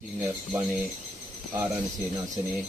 වනේ ආරණ සේනාසනේ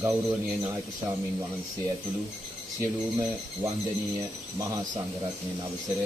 ගෞරවනීය නායක ස්වාමීන් වහන්සේ ඇතුළු සියලුම වන්දනීය මහා සංඝරත්නයන් අවසර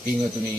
පින්වතුනි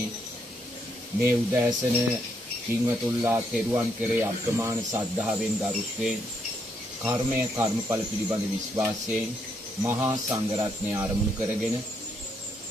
මේ උදෑසන පින්වතුල්ලා තෙරුවන් කෙරේ අප්‍රමාණ සද්ධාවෙන් ගරුත්වයෙන් කර්මය කර්මඵල පිළිබඳ විශ්වාසයෙන් මහා සංඝරත්නය ආරමුණු කරගෙන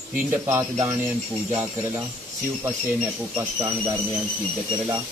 පින්ඩපාත දානයන් පූජා කරලා සිව්පසේ නැපුපස්ථාන ධර්මයන් සිද්ධ කරලා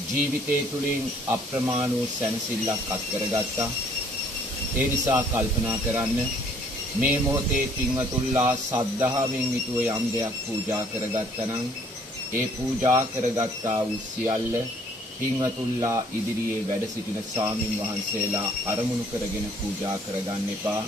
ජීවිතය තුළින් අප්‍රමාණ වූ සැනසෙල්ලක් අත් කරගත්තා. ඒ නිසා කල්පනා කරන්න මේ මොහොතේ පින්වතුල්ලා සද්ධාවෙන් යුතුව යම් දෙයක් පූජා කරගත්තා නම් ඒ පූජා කරගත්තා වූ සියල්ල පින්වතුල්ලා ඉදිරියේ වැඩ සිටින ස්වාමින් වහන්සේලා අරමුණු කරගෙන පූජා කරගන්න එපා.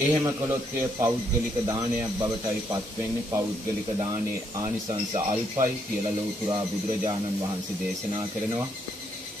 එහෙම කළොත් එය පෞද්ගලික දානයක් බවටයි පත් වෙන්නේ පෞද්ගලික දානේ ආනිසංස අල්පයි කියලා ලෞතුරා බුදුරජාණන් වහන්සේ දේශනා කරනවා.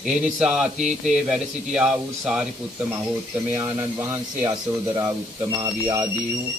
ඒ නිසා අතීතයේ වැඩ සිටියා වූ සාරිපුත්ත මහෝත්තමයාණන් වහන්සේ අසෝදරා උත්තමාවි ආදී වූ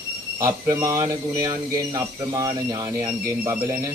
අප්‍රමාණ ගුණයන්ගෙන් අප්‍රමාණ ඥානයන්ගෙන් බබලන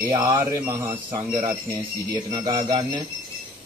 ඒ ආර්ය මහා සංඝරත්නය සිහියට නගා ගන්න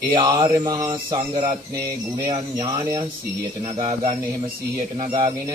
ඒ ආර්ය මහා සංඝරත්නයේ ගුණයන් ඥානයන් සිහියට නගා ගන්න එහෙම සිහියට නගාගෙන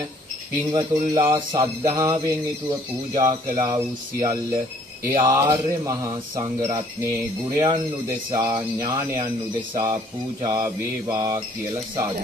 පින්වතුල්ලා සද්ධාවෙන් යුතුව පූජා කළා වූ සියල්ල ඒ ආර්ය මහා සංඝරත්නයේ ගුණයන් උදෙසා ඥානයන් උදෙසා පූජා වේවා කියලා සාදු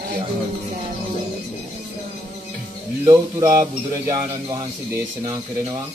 ලෝතුරා බුදුරජාණන් වහන්සේ දේශනා කරනවා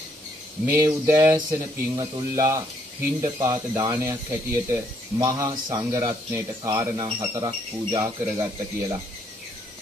මේ උදෑසන පින්වතුල්ලා පින්ඩපාත දානයක් හැටියට මහා සංඝරත්නයට කාරණා හතරක් පූජා කරගත්ත කියලා.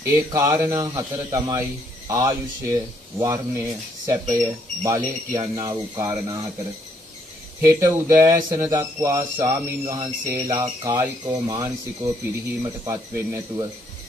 ඒ කාරණා හතර තමයි ආයුෂය, වර්ණය, සැපය, බලය කියනා වූ කාරණා හතර. හෙට උදෑසන දක්වා ස්වාමින් වහන්සේලා කායිකව මානසිකව පිරිහීමටපත් වෙන්නේ නැතුව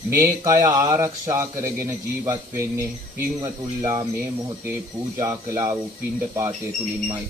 මේ කය ආරක්ෂා කරගෙන ජීවත් වෙන්නේ පින්වතුල්ලා මේ මොහොතේ පූජා කළා වූ පින්ඩපාතය තුලින්මයි.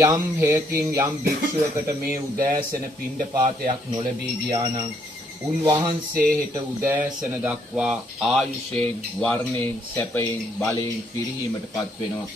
යම් හේකින් යම් භික්ෂුවකට මේ උදෑසන පින්ඩපාතයක් නොලැබී ගියා නම් උන්වහන්සේ හෙට උදෑසන දක්වා ආයුෂයෙන් වර්ණයෙන් සැපයෙන් බලයෙන් පිරිහීමටපත් වෙනවා.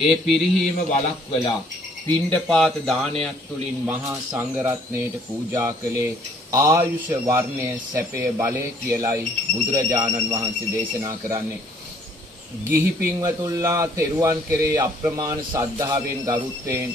ඒ පිරිහීම වළක්වලා පින්ඩපාත දානයක් තුලින් මහා සංඝරත්නයට පූජා කළේ ආයුෂ වර්ණය සැපය බලය කියලයි බුදුරජාණන් වහන්සේ දේශනා කරන්නේ. ගිහි පින්වතුල්ලා තෙරුවන් කෙරේ අප්‍රමාණ සද්ධාවෙන් ගරුත්වයෙන්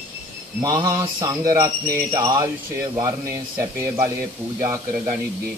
මහා සංඝරත්නයට ආයුෂය වර්ණය සැපේ බලය පූජා කරගනිද්දී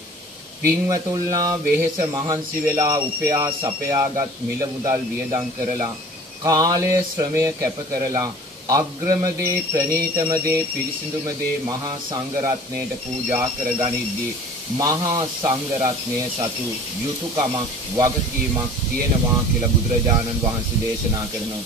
පින්වතුල්ලා වෙහෙස මහන්සි වෙලා උපයා සපයාගත් මිල මුදල් වියදම් කරලා කාලය ශ්‍රමය කැප කරලා අග්‍රමදේ ප්‍රනීතමදේ පිරිසිදුමදේ මහා සංඝරත්නයට පූජා කරගනිද්දී මහා සංඝරත්නය සතු යුතුයකමක් වගකීමක් තියෙනවා කියලා බුදුරජාණන් වහන්සේ දේශනා කරනවා.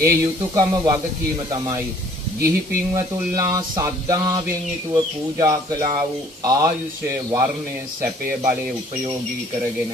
ඒ යුතුයකම වගකීම තමයි ගිහි පින්වතුල්ලා සද්ධාවෙන් යුතුව පූජා කළා වූ ආයුෂය වර්ණය සැපය බලය උපයෝගී කරගෙන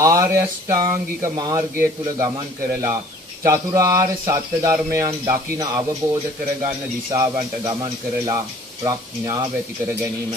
ආර්ය අෂ්ටාංගික මාර්ගය තුල ගමන් කරලා චතුරාර්ය සත්‍ය ධර්මයන් දකින අවබෝධ කරගන්න දිශාවන්ට ගමන් කරලා ප්‍රඥාව ඇති කර ගැනීම.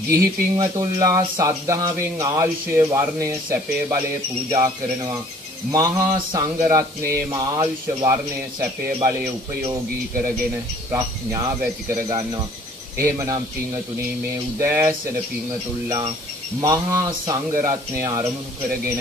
ගිහි පින්වතුල්ලා සද්ධාවෙන් ආයුෂය වර්ණය සැපේ බලය පූජා කරනවා. මහා සංඝරත්නයේ ආයුෂ වර්ණය සැපේ බලය උපයෝගී කරගෙන ප්‍රඥාව ඇති කරගන්නවා. එහෙමනම් පින්වතුනි මේ උදෑසන පින්වතුල්ලා මහා සංඝරත්නය අරමුණු කරගෙන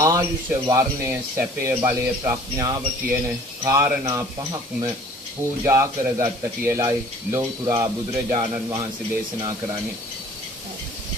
ආයුෂ වර්ණය සැපය බලය ප්‍රඥාව කියන කාරණා පහක්ම පූජා කරගත්ත කියලයි ලෞතුරා බුදුරජාණන් වහන්සේ දේශනා කරන්නේ.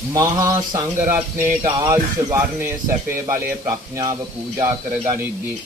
මහා සංඝරත්නයට ආයුෂ වර්ණය සැපේ බලය ප්‍රඥාව පූජා කරගනිද්දී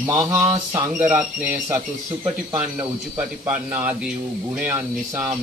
මහා සංඝරත්නය සතු සුපටිපන්න උජුපටිපන්න ආදී වූ ගුණයන් නිසාම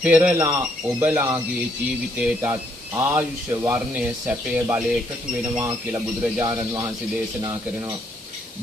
පෙරලා ඔබලාගේ ජීවිතයටත් ආයුෂ වර්ණය සැපය බලය එකතු වෙනවා කියලා බුදුරජාණන් වහන්සේ දේශනා කරනවා.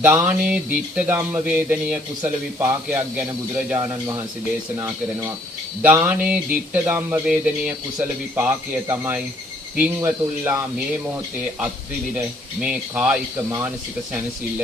දානේ ditta ධම්ම වේදනීය කුසල විපාකයක් ගැන බුදුරජාණන් වහන්සේ දේශනා කරනවා. දානේ ditta ධම්ම වේදනීය කුසල විපාකය තමයි පින්වතුල්ලා මේ මොහොතේ අත්විඳින මේ කායික මානසික සැනසෙල්ල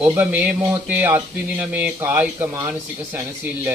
ඔබ මේ මොහොතේ අත්විඳින මේ කායික මානසික සැනසෙල්ල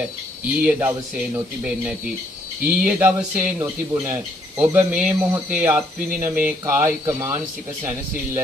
ඊයේ දවසේ නොතිබෙන්නේ නැති ඊයේ දවසේ නොතිබුණ ඔබ මේ මොහොතේ අත්විඳින මේ කායික මානසික සැනසෙල්ල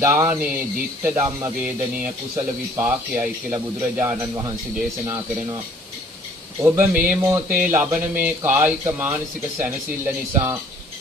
දානේ ditta ධම්ම වේදනීය කුසල විපාකයයි කියලා බුදුරජාණන් වහන්සේ දේශනා කරනවා. ඔබ මේ මොහොතේ ලබන මේ කායික මානසික සැනසෙල්ල නිසා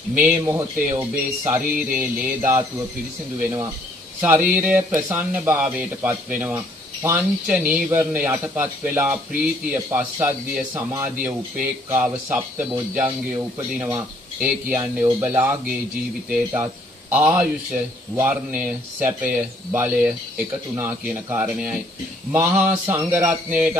මේ මොහොතේ ඔබේ ශරීරයේ ලේ ධාතුව පිරිසිදු වෙනවා. ශරීරය ප්‍රසන්න භාවයටපත් වෙනවා. පංච නීවරණ යටපත් වෙලා ප්‍රීතිය, පස්සද්ධිය, සමාධිය, උපේක්ඛාව, සප්ත බොජ්ජංගය උපදිනවා. ඒ කියන්නේ ඔබලාගේ ජීවිතේටත් ආයුෂ වර්ණය සැපය බලය එකතුනා කියන කාරණයයි. මහා සංඝරත්නයට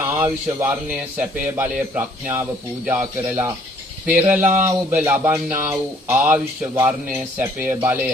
ආයුෂ වර්ණය සැපය බලය ප්‍රඥාව පූජා කරලා පෙරලා ඔබ ලබන්නා වූ ආයුෂ වර්ණය සැපය බලය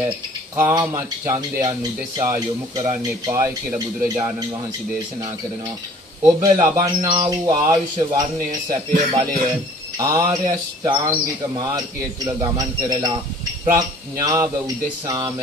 කාම ඡන්දයන් උදෙසා යොමු කරන්න එපායි කියලා බුදුරජාණන් වහන්සේ දේශනා කරනවා. ඔබ ලබන්නා වූ ආයුෂ වර්ණය සැපය බලය ආර්ය ශ්‍රාංගික මාර්ගය තුල ගමන් කරලා ප්‍රඥාව උදෙසාම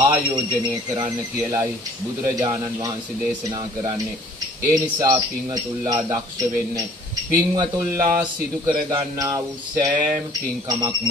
ආයෝජනය කරන්න කියලයි බුදුරජාණන් වහන්සේ දේශනා කරන්නේ. ඒ නිසා පින්වතුල්ලා දක්ෂ වෙන්න. පින්වතුල්ලා සිදු කරගන්නා වූ සෑම පින්කමක්ම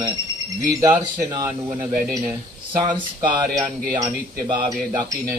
විදර්ශනා නුවණ වැඩෙන සංස්කාරයන්ගේ අනිත්‍යභාවය දකින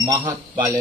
මහත්ඵල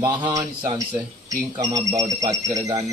මහානිසංස පින්කමක් බවට පත් කරගන්න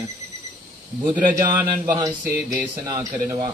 බුදුරජාණන් වහන්සේ දේශනා කරනවා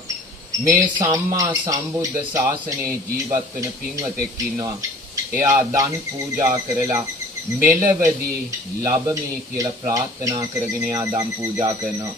මේ සම්මා සම්බුද්ධ ශාසනයේ ජීවත් වෙන පින්වතෙක් ඉන්නවා. එයා දන් පූජා කරලා මෙලවදී ලබමි කියලා ප්‍රාර්ථනා කරගෙන එයා දන් පූජා කරනවා.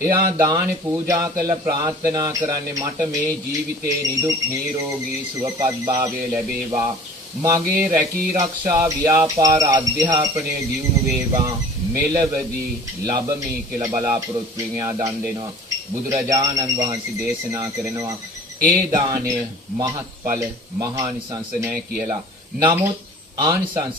එයා දානි පූජා කරලා ප්‍රාර්ථනා කරන්නේ මට මේ ජීවිතේ නිදුක් නිරෝගී සුවපත්භාවය ලැබේවා. මගේ රැකී රක්ෂා ව්‍යාපාර අධ්‍යාපනය දියුණු වේවා මෙලවදී ලබමි කියලා බලාපොරොත්තුෙන් එයා දන් දෙනවා බුදුරජාණන් වහන්සේ දේශනා කරනවා ඒ දාණය මහත්ඵල මහානිසංස නැහැ කියලා. නමුත් ආනිසංස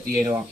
තියෙනවා.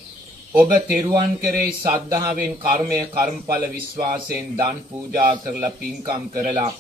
ඔබ තෙරුවන් කෙරෙහි සද්ධාවෙන් කර්මය කර්මඵල විශ්වාසයෙන් දන් පූජා කරලා පින්කම් කරලා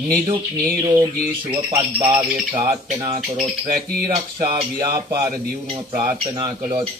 නිදුක් නිරෝගී සුවපත් භාවය ප්‍රාර්ථනා කරොත් රැකී ආරක්ෂා ව්‍යාපාර දියුණුව ප්‍රාර්ථනා කළොත්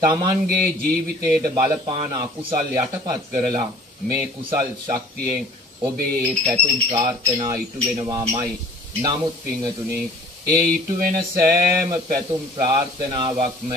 Tamanගේ ජීවිතයට බලපාන අකුසල් යටපත් කරලා මේ කුසල් ශක්තියෙන් ඔබේ පැතුම් ප්‍රාර්ථනා ඉටු වෙනවාමයි නමුත් පිංගතුනි ඒ ඉටු වෙන සෑම පැතුම් ප්‍රාර්ථනාවක්ම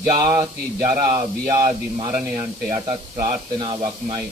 ජාති ජරා ව්‍යාධි මරණයන්ට යටත් ප්‍රාර්ථනාවක්මයි.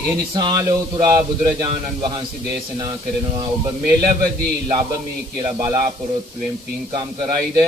ඒ නිසා ලෝතුරා බුදුරජාණන් වහන්සේ දේශනා කරනවා ඔබ මෙලවදී ලබමි කියලා බලාපොරොත්තුවෙන් පින්කම් කරයිද?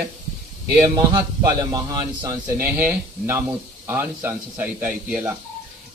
එය මහත්ඵල මහානිසංස නැහැ. නමුත් ආනිසංස සහිතයි කියලා.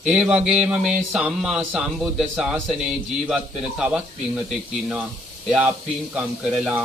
ඒ වගේම මේ සම්මා සම්බුද්ධ ශාසනයේ ජීවත් වෙන තවත් පින්වතෙක් ඉන්නවා එයා පින්කම් කරලා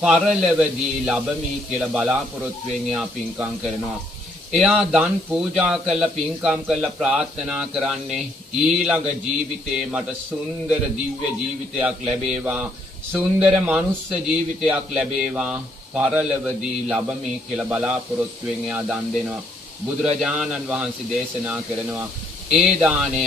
පරලවදී ලබමි කියලා බලාපොරොත්තුවෙන් එයා පින්කම් කරනවා. එයා දන් පූජා කරලා පින්කම් කරලා ප්‍රාර්ථනා කරන්නේ ඊළඟ ජීවිතේ මට සුන්දර දිව්‍ය ජීවිතයක් ලැබේවා. සුන්දර මනුස්ස ජීවිතයක් ලැබේවා. පරලවදී ලබමි කියලා බලාපොරොත්තුවෙන් එයා දන් දෙනවා. බුදුරජාණන් වහන්සේ දේශනා කරනවා ඒ දාණය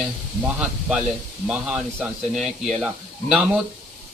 මහත්ඵල මහානිසංස නැහැ කියලා. නමුත්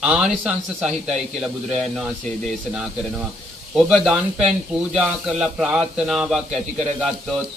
ආනිසංස සහිතයි කියලා බුදුරජාණන් වහන්සේ දේශනා කරනවා. ඔබ දන්පැන් පූජා කරලා ප්‍රාර්ථනාවක් ඇති කරගත්තොත්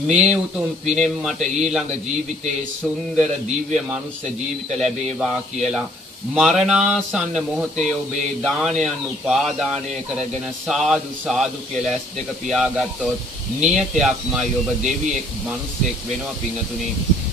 මේ උතුම් පිනෙන් මට ඊළඟ ජීවිතේ සුන්දර දිව්‍ය මනුස්ස ජීවිත ලැබේවා කියලා මරණාසන්න මොහොතේ ඔබේ දානයන් උපාදානය කරගෙන සාදු සාදු කියලා ඇස් දෙක පියාගත්තොත් නියතයක්මයි ඔබ දෙවියෙක් මිනිසෙක් වෙනවා පිංගතුනි.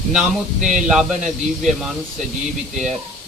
නමුත් ඒ ලබන දිව්‍ය මනුස්ස ජීවිතය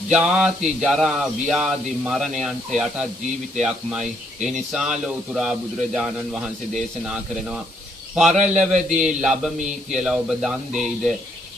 ජාති ජරා ව්‍යාධි මරණයන්ට යටත් ජීවිතයක්මයි. ඒ නිසා ලෝතුරා බුදුරජාණන් වහන්සේ දේශනා කරනවා පරලවදී ලබමි කියලා ඔබ දන් දෙයිද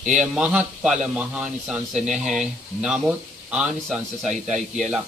එය මහත්ඵල මහානිසංස නැහැ. නමුත් ආනිසංස සහිතයි කියලා.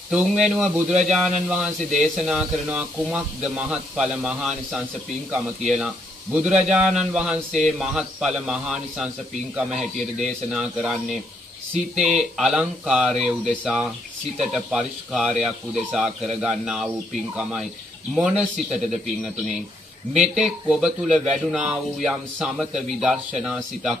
තුන්වෙනුව බුදුරජාණන් වහන්සේ දේශනා කරනවා කුමක්ද මහත්ඵල මහානිසංස පින්කම කියලා. බුදුරජාණන් වහන්සේ මහත්ඵල මහානිසංස පින්කම හැටියට දේශනා කරන්නේ සිතේ අලංකාරය උදෙසා සිතට පරිස්කාරයක් උදෙසා කරගන්නා වූ පින්කමයි මොන සිතටද පිංහතුනේ මෙතෙක් ඔබ තුල වැඩුණා වූ යම් සමත විදර්ශනා සිතක්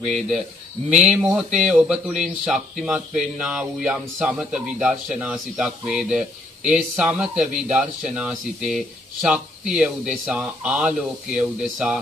වේද මේ මොහොතේ ඔබ තුලින් ශක්තිමත් වෙන්නා වූ යම් සමත විදර්ශනා සිතක් වේද ඒ සමත විදර්ශනා සිතේ ශක්තිය උදෙසා ආලෝකය උදෙසා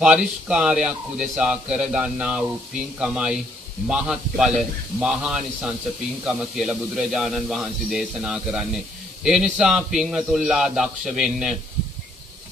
පරිස්කාරයක් උදෙසා කරගන්නා වූ පින්කමයි මහත්ඵල මහානිසංස පින්කම කියලා බුදුරජාණන් වහන්සේ දේශනා කරන්නේ. ඒ නිසා පින්වතුල්ලා දක්ෂ වෙන්න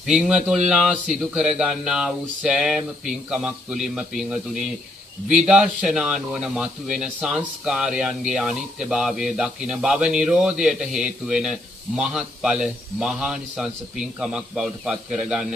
පින්වතුල්ලා සිදු කරගන්නා වූ සෑම පින්කමක් තුලින්ම පින්වතුනි විදර්ශනා නුවණ මතුවෙන සංස්කාරයන්ගේ අනිත්‍යභාවය දකින භව නිරෝධයට හේතු වෙන මහත්ඵල මහානිසංස පින්කමක් බවට පත් කරගන්න.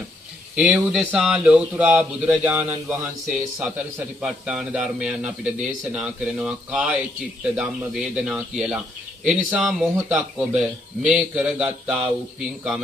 ඒ උදෙසා ලෝතුරා බුදුරජාණන් වහන්සේ සතර සටිපට්ඨාන ධර්මයන් අපිට දේශනා කරනවා කාය චිත්ත ධම්ම වේදනා කියලා. ඒ නිසා මොහොතක් ඔබ මේ කරගත්තා වූ පින්කම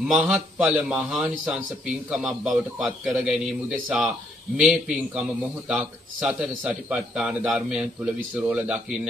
මහත්ඵල මහානිසංස පින්කමක් බවට පත් කර ගැනීම උදෙසා මේ පින්කම මොහොතක් සතර සටිපට්ඨාන ධර්මයන් තුල විසිරෝල දකින්න.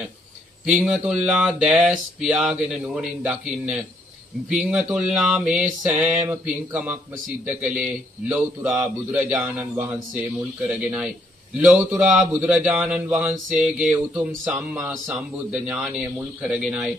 පින්වතුල්ලා දැස් පියාගෙන නුවණින් දකින්න. පින්වතුල්ලා මේ සෑම පින්කමක්ම සිද්ධ කළේ ලෞතුරා බුදුරජාණන් වහන්සේ මුල් කරගෙනයි. ලෝතුරා බුදුරජාණන් වහන්සේගේ උතුම් සම්මා සම්බුද්ධ ඥානය මුල් කරගෙනයි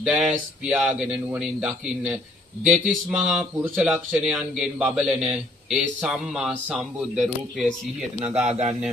දෑස් පියාගෙන නුවණින් දකින්න දෙතිස් මහා පුරුෂ ලක්ෂණයන්ගෙන් බබලන ඒ සම්මා සම්බුද්ධ රූපය සිහියට නගා ගන්න.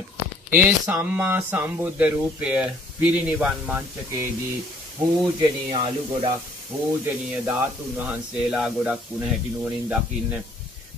ඒ සම්මා සම්බුද්ධ රූපය පිරිනිවන් මංචකයේදී පූජනීය අලු ගොඩක් පූජනීය ධාතුන් වහන්සේලා ගොඩක් වුණ හැටි නුවණින් දකින්න.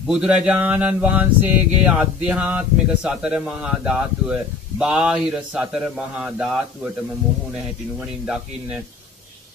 බුදුරජාණන් වහන්සේගේ අධ්‍යාත්මික සතර මහා ධාතුව බාහිර සතර මහා ධාතුවටම මුහුණ හැටි නුවණින් දකින්න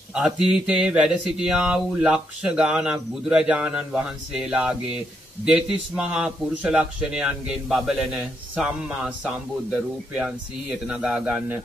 අතීතයේ වැඩ සිටියා වූ ලක්ෂ ගාණක් බුදුරජාණන් වහන්සේලාගේ දෙතිස් මහා පුරුෂ ලක්ෂණයන්ගෙන් බබලන සම්මා සම්බුද්ධ රූපයන් සිහියට නගා ගන්න.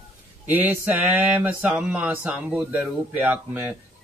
ඒ සෑම සම්මා සම්බුද්ධ රූපයක්ම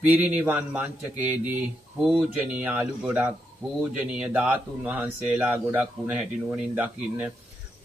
පිරිනිවන් මංචකයේදී පූජනීය අලු ගොඩක් පූජනීය ධාතුන් වහන්සේලා ගොඩක් වුණ හැටි නුවණින් දකින්න.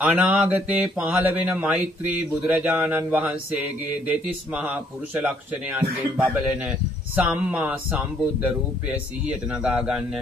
අනාගතේ පහළ වෙන මෛත්‍රී බුදුරජාණන් වහන්සේගේ දෙතිස් මහා පුරුෂ ලක්ෂණයන්ගෙන් බබලෙන සම්මා සම්බුද්ධ රූපය සිහියට නගා ගන්න.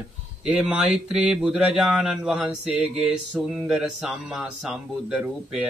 ඒ මෛත්‍රී බුදුරජාණන් වහන්සේගේ සුන්දර සම්මා සම්බුද්ධ රූපය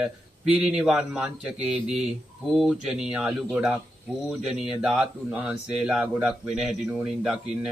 පිරිනිවන් මංචකයේදී පූජනීය අලු ගොඩක් පූජනීය ධාතුන් වහන්සේලා ගොඩක් වෙන හැටි නුවණින් දකින්න.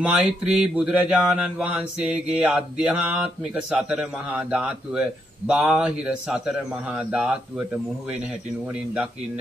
මෛත්‍රී බුදුරජාණන් වහන්සේගේ අධ්‍යාත්මික සතර මහා ධාතුව බාහිර සතර මහා ධාතුවට මුහුවෙන හැටි නුවණින් දකින්න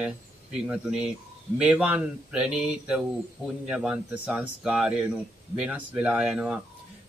පින්වතුනි මෙවන් ප්‍රණීත වූ පුණ්‍යවන්ත සංස්කාරයනු වෙනස් වෙලා යනවා.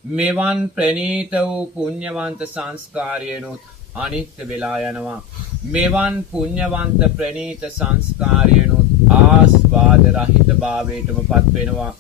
මෙවන් ප්‍රණීත වූ පුණ්‍යවන්ත සංස්කාරයනුත් අනිත්‍ය වෙලා යනවා. මෙවන් පුණ්‍යවන්ත ප්‍රණීත සංස්කාරයනුත් ආස්වාද රහිත භාවයටම පත් වෙනවා.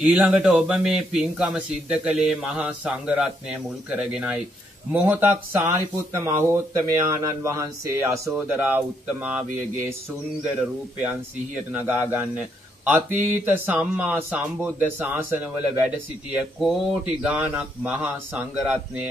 ඊළඟට ඔබ මේ පින්කම සිද්ධ කළේ මහා සංඝරත්නය මුල් කරගෙනයි. මොහොතක් සාරිපුත්ත මහෝත්තමයාණන් වහන්සේ අසෝදරා උත්තමාවියගේ සුන්දර රූපයන් සිහියට නගාගන්න. අතීත සම්මා සම්බුද්ධ ශාසනවල වැඩ සිටිය කෝටි ගානක් මහා සංඝරත්නය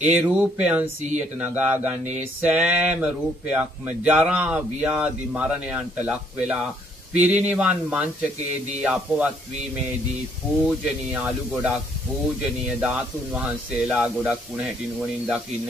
ඒ රූපයන් සිහියට නගාගන්නේ සෑම රූපයක්ම ජරා ව්‍යාධි මරණයන්ට ලක් වෙලා පිරිනිවන් මංචකයේදී අපවත් වීමේදී පූජනීය අලු ගොඩක් පූජනීය ධාතුන් වහන්සේලා ගොඩක් වුණ හැටි නුවණින් දකින්න.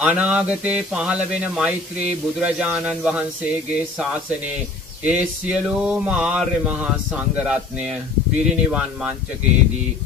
අනාගතේ පහළ වෙන මෛත්‍රී බුදුරජාණන් වහන්සේගේ ශාසනයේ ඒ සියලුම ආර්ය මහා සංඝරත්නය පිරිනිවන් මංචකයේදී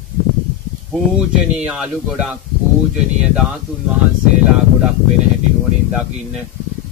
පූජනීය අලු ගොඩක් පූජනීය ධාතුන් වහන්සේලා ගොඩක් වෙන හැටි නුවණින් දකින්න.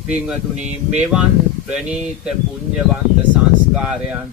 පින්වතුනි මෙවන් ප්‍රනීත පුඤ්ඤවන්ත සංස්කාරයන්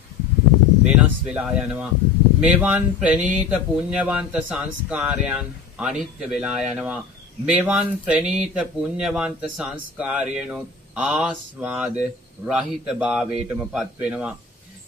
වෙනස් වෙලා යනවා. මෙවන් ප්‍රනීත පුඤ්ඤවන්ත සංස්කාරයන් අනිත්‍ය වෙලා යනවා. මෙවන් ප්‍රනීත පුඤ්ඤවන්ත සංස්කාරයනොත් ආස්වාද රහිත භාවයටම පත් වෙනවා.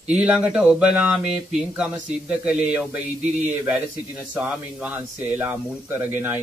ඊළඟට ඔබලා මේ පින්කම සිද්ධ කළේ ඔබ ඉදිරියේ වැඩ සිටින ස්වාමින් වහන්සේලා මුල් කරගෙනයි.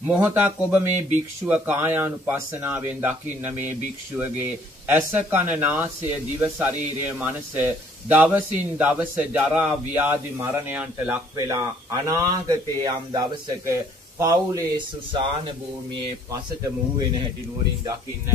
මොහොතක් ඔබ මේ භික්ෂුව කායානුපස්සනාවෙන් දකින්න මේ භික්ෂුවගේ ඇස කන නාසය දිව ශරීරය මනස දවසින් දවස ජරා ව්‍යාධි මරණයන්ට ලක් වෙලා අනාගතේ යම් දවසක පවුලේ සුසාන භූමියේ පසට මුහු වෙන හැටි නුවරින් දකින්න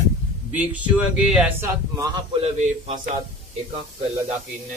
භික්ෂුවගේ ඇසත් මහ පොළවේ පසත් එකක් කරලා දකින්න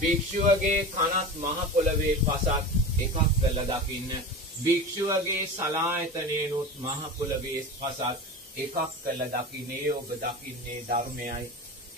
භික්ෂුවගේ කනත් මහ පොළවේ පසත් එකක් කරලා දකින්න භික්ෂුවගේ සලායතනයනුත් මහ පොළවේ පසත් එකක් කළ දකින්නේ ඔබ දකින්නේ ධර්මයයි.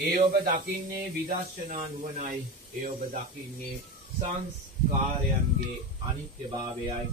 ඒ ඔබ දකින්නේ විදර්ශනා නුවණයි. ඒ ඔබ දකින්නේ සංස්කාරයන්ගේ අනිත්‍යභාවයයි.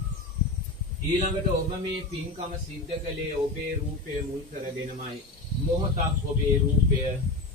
ඊළඟට ඔබ මේ පින්කම සිද්ධ කළේ ඔබේ රූපය මුල් කරගෙනමයි. මොහොතක් ඔබේ රූපය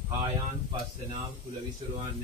කායාන් පස්සනාව තුළ විසුරුවන්න.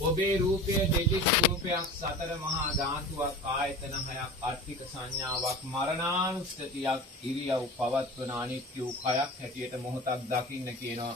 ඔබේ රූපය දෙතිස් රූපයක් සතර මහා ධාතුවක් ආයතන හයක් අට්ටික සංඥාවක් මරණානුස්සතියක් ඉරියව් පවත්වන අනිත්‍ය වූ කයක් හැටියට මොහොතක් දකින්න කියනවා.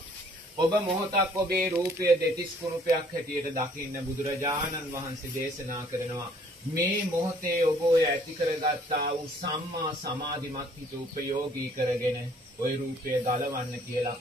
ඔබ මොහොතක් ඔබේ රූපය දෙතිස් කුණුපයක් හැටියට දකින්න බුදුරජාණන් වහන්සේ දේශනා කරනවා. මේ මොහොතේ ඔබ ඔය ඇති කරගත්තා වූ සම්මා සමාධිමත් හිත උපයෝගී කරගෙන ওই රූපය ගලවන්න කියලා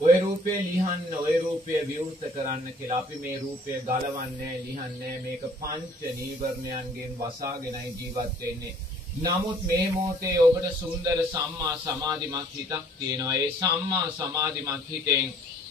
ඔය රූපය ලිහන්න ඔය රූපය විවෘත කරන්න කියලා අපි මේ රූපය ගලවන්නේ ලිහන්නේ මේක පංච නීවරණයන්ගෙන් වසාගෙනයි ජීවත් වෙන්නේ. නමුත් මේ මොහොතේ ඔබට සුන්දර සම්මා සමාධිමත් හිතක් තියෙනවා. ඒ සම්මා සමාධිමත් හිතෙන්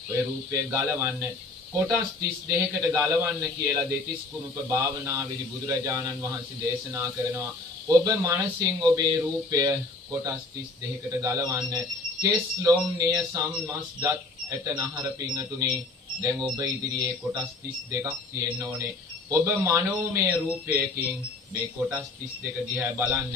ඔය රූපය ගලවන්න කොටස් 32කට ගලවන්න කියලා දෙතිස් කුණුප භාවනාවේදී බුදුරජාණන් වහන්සේ දේශනා කරනවා. ඔබ මනසින් ඔබේ රූපය කොටස් 32කට ගලවන්න කෙස් ලොම් නිය සම්මස් දත් ඇට නහර පිංහතුනේ දැන් ඔබ ඉදිරියේ කොටස් 32ක් තියෙන්න ඕනේ. ඔබ මනෝමය රූපයකින් මේ කොටස් 32 දිහා බලන්න.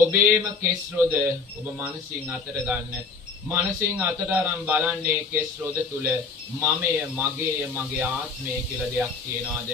ඔබේම කෙස් රොද ඔබ මනසින් අතට ගන්න. මනසින් අතට අරන් බලන්නේ කෙස් රොද තුල මමය මගේ මගේ ආත්මය කියලා දෙයක් තියනවාද?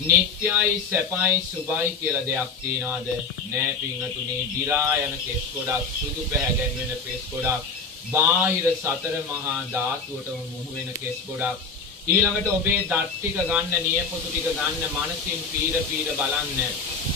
නිත්‍යයි සැපයි සුභයි කියලා දෙයක් තියනවාද? නෑ පිංහතුනේ දි รา යන කෙස් ගොඩක් සුදු පැහැගෙන වෙන කෙස් ගොඩක් බාහිර සතර මහා ධාතුවටම මුහු වෙන කෙස් ගොඩක් ඊළඟට ඔබේ දත් ටික ගන්න නියපොතු ටික ගන්න මනසින් පීර පීර බලන්න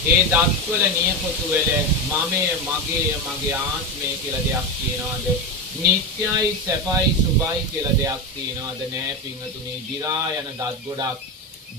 ඒ දත්වල නියපොතු වල මමය මගේ මගේ ආත්මය කියලා දෙයක් තියනවාද නිත්‍යයි සැපයි සුභයි කියලා දෙයක් තියනවාද? නෑ පිංහතුනේ. දිරා යන දත් ගොඩක්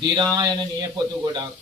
දිරා යන නියපොතු ගොඩක්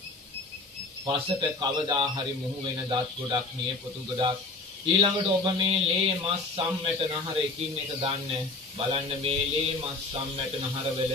පසට කවදා හරි මුහු වෙන දත් ගොඩක් නියපොතු ගොඩක්. ඊළඟට ඔබ මේ ලේ මස් සම්මැට නහර එකින් එක ගන්න. බලන්න මේ ලේ මස් සම්මැට නහර වල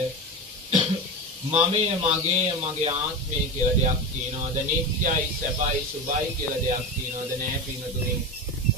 මමේ මගේ මගේ ආත්මය කියලා දෙයක් තියනවාද? නිත්‍යයි සැපයි සුභයි කියලා දෙයක් තියනවාද? නෑ පිංහතුනේ.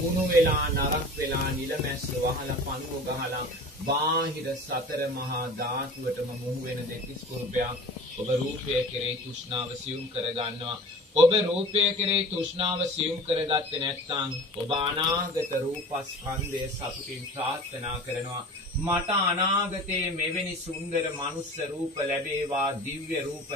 කුණු වෙලා නරක් වෙලා නිලමැස්ස වහලා පණුව ගහලා බාහිර සතර මහා ධාතුවටම මුහු වෙන දෙතිස් කුරුපයක් ඔබ රූපය කෙරෙහි තෘෂ්ණාව සියුම් කරගන්නවා. ඔබ රූපය කෙරෙහි තෘෂ්ණාව සියුම් කරගත්තේ නැත්නම් ඔබ අනාගත රූපස්කන්ධය සතුටින් ප්‍රාර්ථනා කරනවා. මට අනාගතයේ මෙවැනි සුන්දර මනුස්ස රූප ලැබේවා දිව්‍ය රූප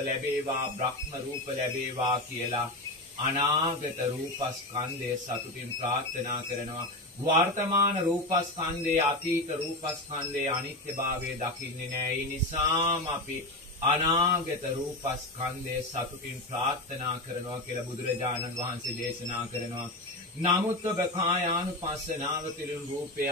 ලැබේවා බ්‍රහ්ම රූප ලැබේවා කියලා අනාගත රූපස්කන්ධය සතුටින් ප්‍රාර්ථනා කරනවා. වර්තමාන රූපස්කන්ධයේ අතීත රූපස්කන්ධයේ අනිත්‍යභාවය දකින්නේ නැහැ. ඒ නිසාම අපි අනාගත රූපස්කන්ධය සතුටින් ප්‍රාර්ථනා කරනවා කියලා බුදුරජාණන් වහන්සේ දේශනා කරනවා. නමුත් ඔබ කායානුපස්සනාව තුළින් රූපයේ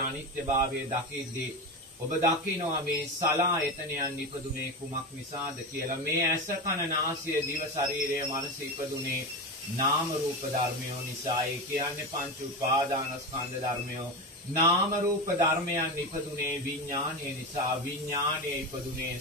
අනිත්‍යභාවය දකිද්දී ඔබ දකිනවා මේ සලායතනයන් ඉපදුනේ කුමක් නිසාද කියලා. මේ ඇස කන නාසය දිව ශරීරය මනස ඉපදුනේ නාම රූප ධර්මයෝ නිසා ඒ කියන්නේ පංච උපාදානස්කන්ධ ධර්මයෝ නාම රූප ධර්මයන් ඉපදුනේ විඥානය නිසා විඥානය ඉපදුනේ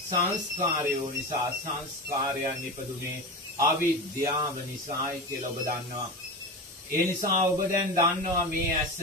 සංස්කාරයෝ නිසා සංස්කාරයන් ඉපදුනේ අවිද්‍යාව නිසායි කියලා ඔබ දන්නවා. ඒ නිසා ඔබ දැන් දන්නවා මේ ඇස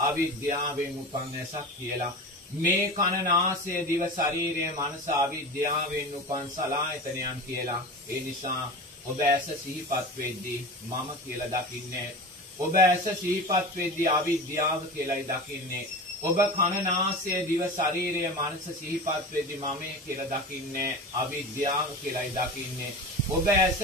අවිද්‍යාවෙන් උපන් ඇසක් කියලා. මේ කන නාසය දිව ශරීරය මනස අවිද්‍යාවෙන් උපන් සලායතනයන් කියලා. ඒ නිසා ඔබ ඇස සිහිපත් වෙද්දී මම කියලා දකින්නේ. ඔබ ඇස සිහිපත් වෙද්දී අවිද්‍යාව කියලායි දකින්නේ. ඔබ කනනාසය දිව ශරීරය මනස සිහිපත් වෙද්දි මමේ කියලා දකින්නේ. අවිද්‍යාව කියලායි දකින්නේ. ඔබ ඇස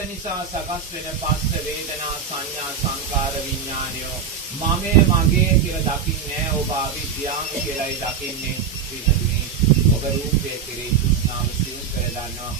නිසා සකස් වෙන පස්ස වේදනා සංඥා සංකාර විඥානයෝ මමේ මගේ කියලා දකින්නේ. ඔබ අවිද්‍යාව කියලායි දකින්නේ. පිළිතුරේ ඔබ රූපයේ කෙරෙහි තෘෂ්ණාව සිව් කර ගන්නවා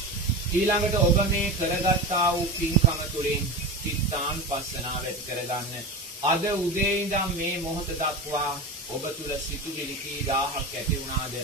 ඊළඟට ඔබ මේ කරගත්තා වූ පින්කම තුළින් චිත්තාන්පස්සනාව ඇති කරගන්න අද උදේ ඉඳන් මේ මොහොත දක්වා ඔබ තුල සිතුවිලි කී දහහක් ඇති වුණාද?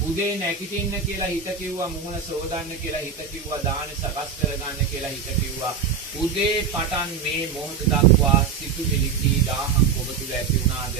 උදේ නැගිටින්න කියලා හිත කිව්වා මුහුණ සෝදන්න කියලා හිත කිව්වා දාන සකස් කරගන්න කියලා හිත කිව්වා. උදේ පටන් මේ මොහොත දක්වා සිතුවිලි කී දහහක් ඔබ තුල ඇති වුණාද?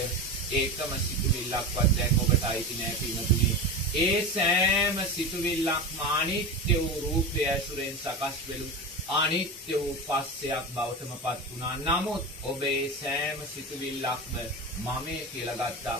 ඒකම සිතුවිල්ලක්වත් දැන් ඔබට අයිති නෑ පිනතුනි. ඒ සෑම සිතුවිල්ලක්ම අනිත්‍ය වූ රූපය ඇසුරෙන් සකස් වෙලු අනිත්‍ය වූ පස්සයක් බවටම පත් වුණා. නමුත් ඔබේ සෑම සිතුවිල්ලක්ම මමේ කියලා ගත්තා.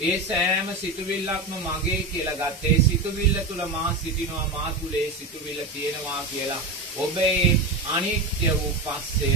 ඒ සෑම සිතුවිල්ලක්ම මගේ කියලා ගත්තේ සිතුවිල්ල තුල මා සිටිනවා මා තුලේ සිතුවිල්ල තියෙනවා කියලා ඔබේ අනිත්‍ය වූ පස්සය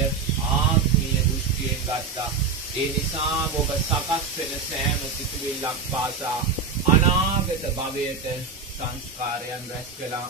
ආත්මීය දෘෂ්ටියෙන් ගත්තා. ඒ නිසා ඔබ සකස් වෙන සෑම සිතුවිල්ලක් පාසා අනාගත භවයට සංස්කාරයන් රැස් කළා.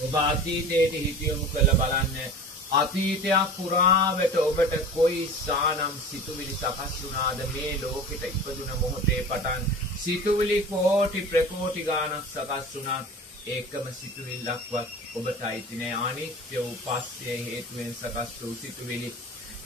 ඔබ අතීතයට හිතියොමු කළ බලන්න අතීතයක් පුරාවට ඔබට කොයි සානම් සිතුවිලි සකස් වුණාද මේ ලෝකෙට ඉපදුන මොහොතේ පටන් සිතුවිලි කෝටි ප්‍රකෝටි ගානක් සකස් වුණත් ඒකම සිතුවිල්ලක්වත් ඔබට අයිති නෑ. අනිත්‍ය වූ පස්සේ හේතුවෙන් සකස් වූ සිතුවිලි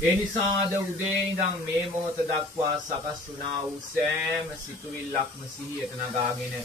ඒ නිසාද උදේ ඉඳන් මේ මොහොත දක්වා සකස් වුණා වූ සෑම සිතුවිල්ලක්ම සිහියට නගාගෙන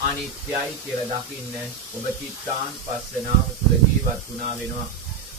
අනිත්‍යයි කියලා දකින්න ඔබ චිත්තාන් පස්සනාව තුළ ජීවත් වුණා වෙනවා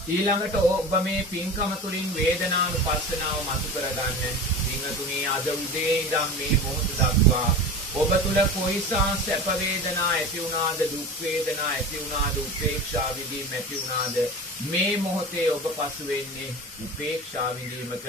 ඊළඟට ඔබ මේ පින්කම තුළින් වේදනානුපස්සනාව මතු කරගන්න. පින්තුණී අද උදේ ඉඳන් මේ මොහොත දක්වා ඔබ තුල කොයිසා සැප වේදනා ඇති වුණාද දුක් වේදනා ඇති වුණාද උපේක්ෂා විදීම ඇති වුණාද මේ මොහොතේ ඔබ පසු වෙන්නේ උපේක්ෂා විදීමක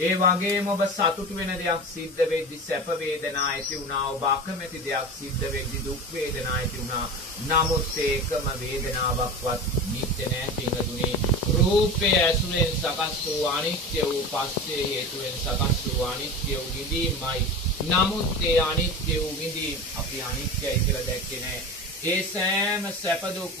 ඒ වගේම ඔබ සතුටු වෙන දෙයක් සිද්ධ වෙද්දි සැප වේදනා ඇති වුණා ඔබ අකමැති දෙයක් සිද්ධ වෙද්දි දුක් වේදනා ඇති වුණා. නමුත් ඒකම වේදනාවක්වත් නිත්‍ය නෑ පින්තුනේ රූපය ඇසුරෙන් සකස් වූ අනිත්‍ය වූ පස්සේ හේතුවෙන් සකස් වූ අනිත්‍ය වූ විදීමයි නමුත් ඒ අනිත්‍ය වූ විදීම අපි අනිත්‍යයි කියලා දැක්කේ නෑ. ඒ සෑම සැප දුක්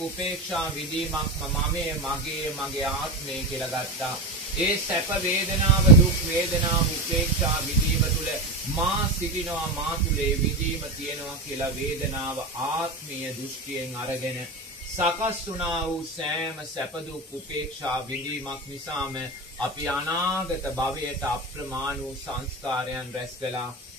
උපේක්ෂා විදීමක්ම මමේ මගේ මගේ ආත්මය කියලා ගත්තා. ඒ සැප වේදනාව දුක් වේදනාව උපේක්ෂා විදීම තුළ මා සිටිනවා මා තුලේ විදීම තියෙනවා කියලා වේදනාව ආත්මීය දෘෂ්ටියෙන් අරගෙන සකස් වුණා වූ සෑම සැප දුක් උපේක්ෂා විදීමක් නිසාම අපි අනාගත භවයට අප්‍රමාණ වූ සංස්කාරයන් රැස් කළා.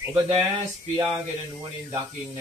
ඔබ දැස් පියාගෙන නුවණින් දකින්න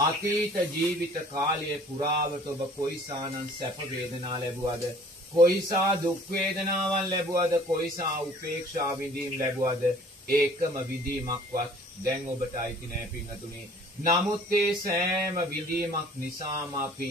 අතීත ජීවිත කාලයේ පුරාවට ඔබ කොයිසානම් සැප වේදනා ලැබුවද? කොයිසා දුක්වේදනාවන් ලැබුවද? කොයිසා උපේක්ෂා විඳීම් ලැබුවද? ඒකම විදීමක්වත් දැන් ඔබට අයිති නෑ පිංහතුනේ නමුත් ඒ සෑම විදීමක් නිසාම අපි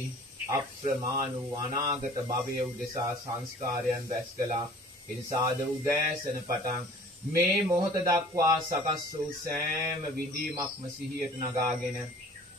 අප්‍රමාණ වූ අනාගත භවය උදෙසා සංස්කාරයන් රැස් කළා එනිසාද උදෑසන පටන් මේ මොහොත දක්වා සකස් වූ සෑම විදීමක්ම සිහියට නගාගෙන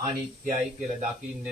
අනිත්‍යයි කියලා දකින්න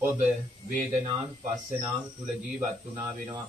ඔබ වේදනානුපස්සනාව තුල ජීවත් වුණා වෙනවා.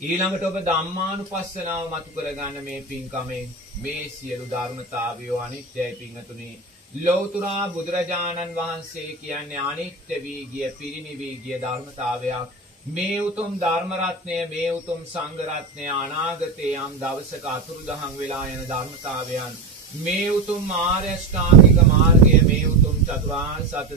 ඊළඟට ඔබ ධම්මානුපස්සනාව මතු කරගන්න මේ පින්කමෙන් මේ සියලු ධර්මතාවයෝ අනිත්‍යයි පින්තුනි. ලෞතුරා බුදුරජාණන් වහන්සේ කියන්නේ අනිත්‍ය වී ගිය පිරිණිවී ගිය ධර්මතාවයක්. මේ උතුම් ධර්මරත්නය මේ උතුම් සංඝරත්නය අනාගතේ යම් දවසක අතුරුදහන් වෙලා යන ධර්මතාවයන් මේ උතුම් ආර්ය ශ්‍රාමික මාර්ගය මේ උතුම් චතුරාර්ය සත්‍ය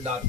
ධර්ම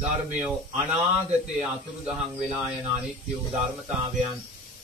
ධර්මයෝ අනාගතයේ අතුරුදහන් වෙලා යන අනිත්‍ය වූ ධර්මතාවයන්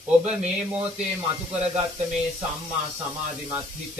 ඔබ මේ මොහොතේ මතු කරගත්ත මේ සම්මා සමාධිමත් හිත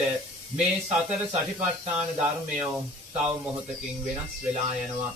මේ සතර සටිපට්ඨාන ධර්මයෝ තව මොහොතකින් වෙනස් වෙලා යනවා.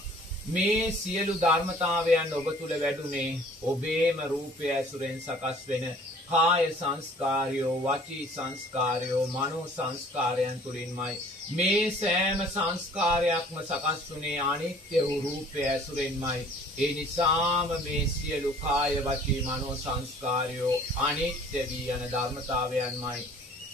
මේ සියලු ධර්මතාවයන් ඔබ තුල වැඩුණේ ඔබේම රූපය ඇසුරෙන් සකස් වෙන කාය සංස්කාරයෝ වචී සංස්කාරයෝ මනෝ සංස්කාරයන් තුළින්මයි. මේ සෑම සංස්කාරයක්ම සකස් වුණේ අනිත්‍ය වූ රූපය ඇසුරෙන්මයි. ඒ නිසාම මේ සියලු කාය වචී මනෝ සංස්කාරයෝ අනිත්‍ය වී යන ධර්මතාවයන්මයි.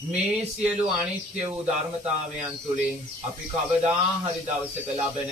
මේ සියලු අනිත්‍ය වූ ධර්මතාවයන් තුළින් අපි කවදා හරි දවසක ලබන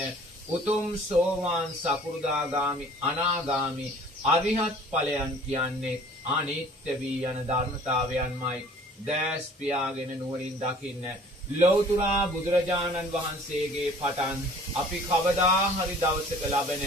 උතුම් සෝවාන් සකුරුදාගාමි අනාගාමි අරිහත් ඵලයන් කියන්නේ අනිත්‍ය වී යන ධර්මතාවයන්මයි. දැස් පියාගෙන නුවණින් දකින්න ලෞතුරා බුදුරජාණන් වහන්සේගේ පටන් අපි කවදා හරි දවසක ලබන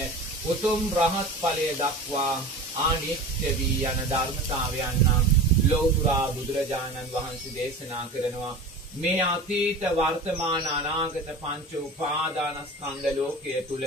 උතුම් රහත් ඵලය දක්වා අනිත්‍ය වී යන ධර්මතාවයන් නම් ලෞතුරා බුදුරජාණන් වහන්සේ දේශනා කරනවා මේ අතීත වර්තමාන අනාගත පංච උපාදානස්කන්ධ ලෝකයේ තුල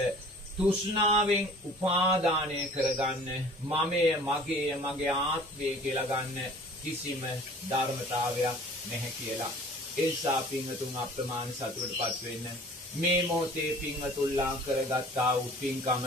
තුෂ්ණාවෙන් උපාදානය කරගන්න මමය මගේ මගේ ආත්මය කියලා ගන්න කිසිම ධර්මතාවයක් නැහැ කියලා. එල්සා පිංහතුන් අප්‍රමාණ සතුවට පත් වෙන්න මේ මොහොතේ පිංහතුල්ලා කරගත්තා වූ පින්කම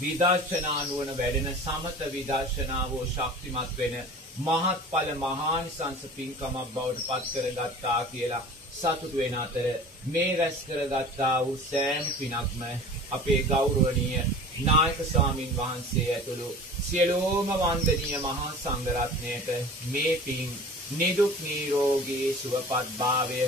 විදර්ශනානුවන වැඩෙන සමත විදර්ශනාවෝ ශක්තිමත් වෙන මහත්ඵල මහානිසංස පින්කමක් බවට පත් කරගත්තා කියලා සතුටු වෙන අතර මේ රැස් කරගත්තා වූ සෑම පිනක්ම අපේ ගෞරවනීය නායක ස්වාමින් වහන්සේ ඇතුළු සියලෝම වන්දනීය මහා සංඝරත්නයට මේ පින් නිදුක් නිරෝගී සුවපත් භාවය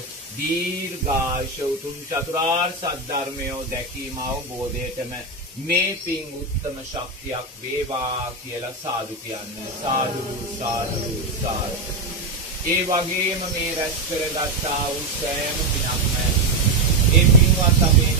දීර්ඝායුෂ උතුම් චතුරාර්ය සත්‍ය දැකීම අවබෝධයටම මේ පින් උත්තම ශක්තියක් වේවා කියලා සාදු කියන්නේ. සාදු සාදු සාදු. ඒ වගේම මේ රැස් කරගත්තා වූ සෑම පිනක්ම. ඒ පින්වත් අපේ